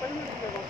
빨리해주세 요.